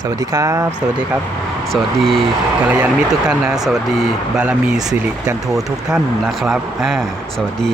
สวัสดีครับ สวัสดีครับ สวัสดีกัลยาณมิตรทุกท่านนะ สวัสดีบารมีสิริจันโททุกท่านนะครับอ่าสวัสดี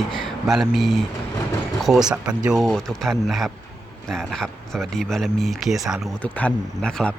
บารมีโคสะปัญโยทุกท่านนะครับอ่านะครับ สวัสดีบารมีเกสาโลทุกท่านนะครับ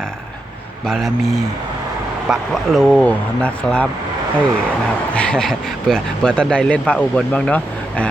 อ่าบารมีปะวะโลนะครับเฮ้ยนะครับเผื่อเผื่อท่านใดเล่นพระอุบลบ้างเนาะอ่า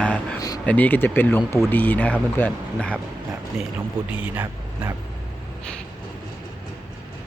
อันนี้ก็จะเป็นหลวงปู่ดีนะครับเพื่อนๆนะครับนะครับนี่หลวงปู่ดีนะครับนะครับ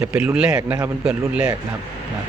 จะเป็นรุ่นแรกนะครับเพื่อนๆรุ่นแรกนะครับนะ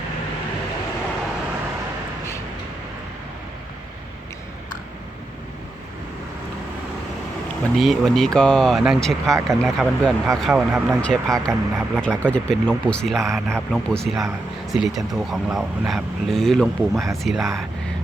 วันนี้วันนี้ก็นั่งเช็คพระกันนะครับเพื่อนๆพระเข้านะครับ นั่งเช็คพระกันนะครับ หลักๆ ก็จะเป็นหลวงปู่ศิลานะครับหลวงปู่ศิลาสิริจันโทของเรานะครับ หรือหลวงปู่มหาศิลา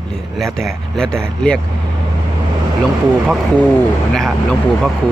หรือแล้วแต่แล้วแต่เรียกหลวงปู่พระครูนะครับหลวงปู่พระครู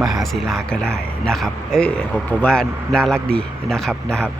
มหาศิลาก็ได้นะครับ เอ้ยผมผมว่าน่ารักดีนะครับนะครับ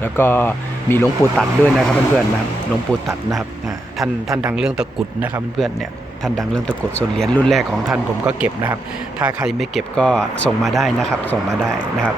แล้วก็มีหลวงปู่ตัดด้วยนะครับเพื่อนๆนะหลวงปู่ตัดนะครับท่านท่านดังเรื่องตะกุดนะครับเพื่อนๆเนี่ยท่านดังเรื่องตะกุดส่วนเหรียญรุ่นแรกของท่านผมก็เก็บนะครับ ถ้าใครไม่เก็บก็ส่งมาได้นะครับ ส่งมาได้นะครับ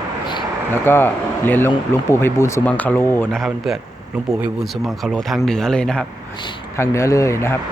แล้วก็เหรียญหลวงหลวงปู่ไพบูลสุมังคโลนะครับเพื่อนๆหลวงปู่ไพบูลสุมังคโลทางเหนือเลยนะครับ ทางเหนือเลยนะครับ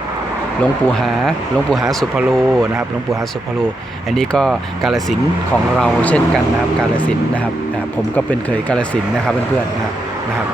หลวงปู่หาหลวงปู่หาสุพโลนะครับหลวงปู่หาสุพโล อันนี้ก็กาลสินของเราเช่นกันนะครับกาลสินนะครับผมก็เป็นเคยกาลสินนะครับเพื่อนๆนะครับนะครับ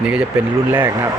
นี่ก็จะเป็นรุ่นแรกนะครับ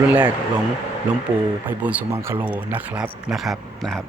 รุ่นแรกหลวงหลวงปู่ไพบุญสมังคโลนะครับนะครับนะครับ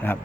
นะครับ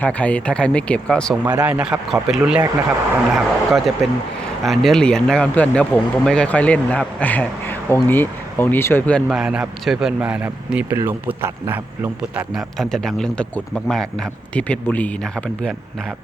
ถ้าใครถ้าใครไม่เก็บก็ส่งมาได้นะครับ ขอเป็นรุ่นแรกนะครับนะครับ ก็จะเป็นเนื้อเหรียญนะครับเพื่อนเนื้อผงผมไม่ค่อยๆเล่นนะครับ องค์นี้ องค์นี้ช่วยเพื่อนมานะครับ ช่วยเพื่อนมานะครับ นี่เป็นหลวงปู่ตัดนะครับหลวงปู่ตัดนะครับ ท่านจะดังเรื่องตะกุดมากๆนะครับ ที่เพชรบุรีนะครับเพื่อนๆนะครับ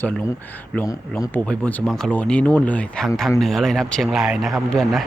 ส่วนหลวงหลวงหลวงปู่ไพบุญสมังคโลนี่นู่นเลย ทางทางเหนือเลยนะครับ เชียงรายนะครับเพื่อนๆนะ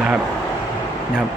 นะครับนะครับ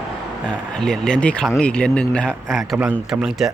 เหรียญเหรียญที่ขลังอีกเหรียญหนึ่งนะครับอ่ากำลังกำลังจะ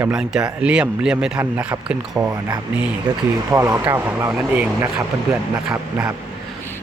กำลังจะเลี่ยมเลี่ยมไม่ท่านนะครับ ขึ้นคอนะครับ นี่ก็คือพ่อหลอเก้าของเรานั่นเองนะครับ เพื่อนๆนะครับนะครับ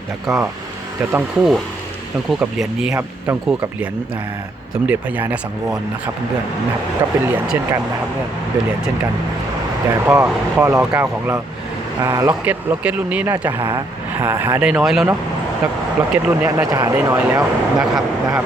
แล้วก็จะต้องคู่ ต้องคู่กับเหรียญนี้ครับต้องคู่กับเหรียญสมเด็จพญานสังวรนะครับเพื่อนๆนะครับก็เป็นเหรียญเช่นกันนะครับเพื่อนเป็นเหรียญเช่นกัน แต่พ่อพ่อล้อเก้าของเราล็อกเก็ตล็อกเก็ตรุ่นนี้น่าจะหาหาหาได้น้อยแล้วเนาะล็อกเก็ตรุ่นนี้น่าจะหาได้น้อยแล้วนะครับนะครับ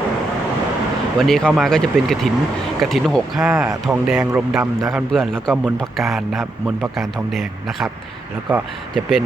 วันนี้เข้ามาก็จะเป็นกระถินกระถิน 65 ทองแดงรมดำนะครับเพื่อนแล้วก็มนพักการนะครับมนพักการทองแดงนะครับ แล้วก็จะเป็น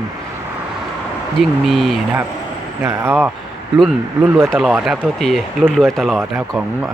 ยิ่งมีนะครับอ๋อ รุ่นรุ่นรวยตลอดนะครับทษทีรุ่นรวยตลอดนะครับของอ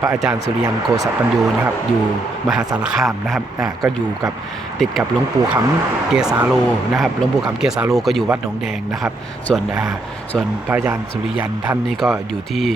พระอาจารย์สุริยันโคสปัญโยนะครับ อยู่มหาสารคามนะครับอ่าก็อยู่กับติดกับหลวงปู่ขำเกสาโลนะครับหลวงปู่ขำเกสาโลก็อยู่วัดหนองแดงนะครับ ส่วนอ่าส่วนพระอาจารย์สุริยันท่านนี่ก็อยู่ที่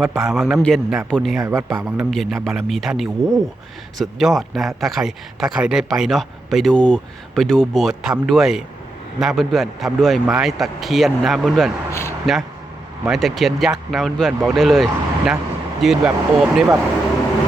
วัดป่าวังน้ำเย็นนะพูดง่ายๆวัดป่าวังน้ำเย็นนะบารมีท่านนี่โอ้สุดยอดนะถ้าใครถ้าใครได้ไปเนาะไปดูไปดูโบสถ์ทำด้วยนะเพื่อนๆทำด้วยไม้ตะเคียนนะเพื่อนๆ นะไม้ตะเคียนยักษ์นะเพื่อนๆบอกได้เลยนะ ยืนแบบโอบนี่แบบ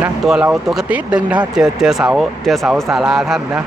นะตัวเราตัวกระติดดึงนะเจอเจอเสาเจอเสาศาลาท่านนะ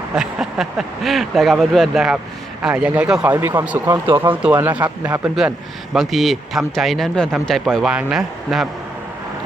นะครับเพื่อนๆนะครับอ่ายังไงก็ขอให้มีความสุขคล่องตัวคล่องตัวนะครับนะครับ เพื่อนๆ บางทีทำใจนะเพื่อนทำใจปล่อยวางนะนะครับ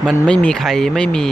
มันไม่มีใครไม่มี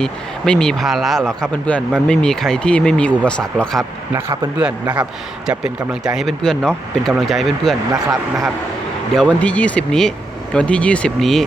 ไม่มีภาระหรอกครับเพื่อนๆ มันไม่มีใครที่ไม่มีอุปสรรคหรอกครับนะครับเพื่อนๆนะครับ จะเป็นกำลังใจให้เพื่อนๆเนาะเป็นกำลังใจให้เพื่อนๆนะครับนะครับ เดี๋ยววันที่ 20 นี้วันที่ 20 นี้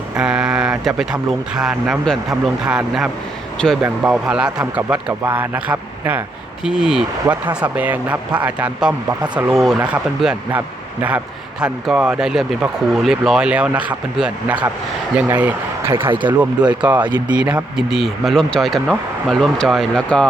จะไปทำโรงทานนะเพื่อนทำโรงทานนะครับ ช่วยแบ่งเบาภาระทำกับวัดกับวานะครับที่วัดท่าสะแบงนะครับ พระอาจารย์ต้อมประพัสโลนะครับเพื่อนๆนะครับนะครับ ท่านก็ได้เลื่อนเป็นพระครูเรียบร้อยแล้วนะครับเพื่อนๆนะครับ ยังไงใครๆจะร่วมด้วยก็ยินดีนะครับ ยินดีมาร่วมจอยกันเนาะมาร่วมจอยแล้วก็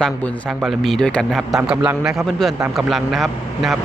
สร้างบุญสร้างบารมีด้วยกันนะครับ ตามกำลังนะครับเพื่อนๆตามกำลังนะครับนะครับ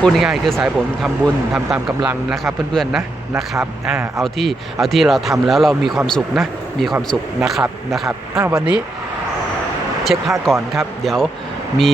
พูดง่ายๆคือสายผมทำบุญทำตามกำลังนะครับ เพื่อนๆนะนะครับอ่าเอาที่เอาที่เราทำแล้วเรามีความสุขนะมีความสุขนะครับนะครับอ่าวันนี้เช็คผ้าก่อนครับ เดี๋ยวมี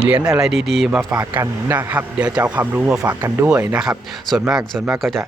เหรียญอะไรดีๆ มาฝากกันนะครับ เดี๋ยวจะเอาความรู้มาฝากกันด้วยนะครับ ส่วนมากส่วนมากก็จะ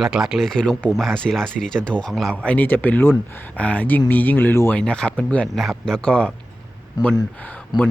หลักๆ เลยคือหลวงปู่มหาศิลาสิริจันโทของเราไอ้นี่จะเป็นรุ่นอ่ายิ่งมียิ่งรวยๆนะครับเพื่อนๆนะครับ แล้วก็มนมน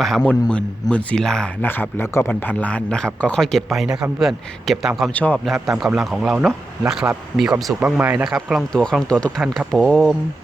มหามนหมื่นหมื่นศิลานะครับแล้วก็พันพันล้านนะครับก็ค่อยเก็บไปนะครับเพื่อนเก็บตามความชอบนะครับตามกำลังของเราเนาะนะครับมีความสุขมากมายนะครับ คล่องตัวคล่องตัวทุกท่านครับผม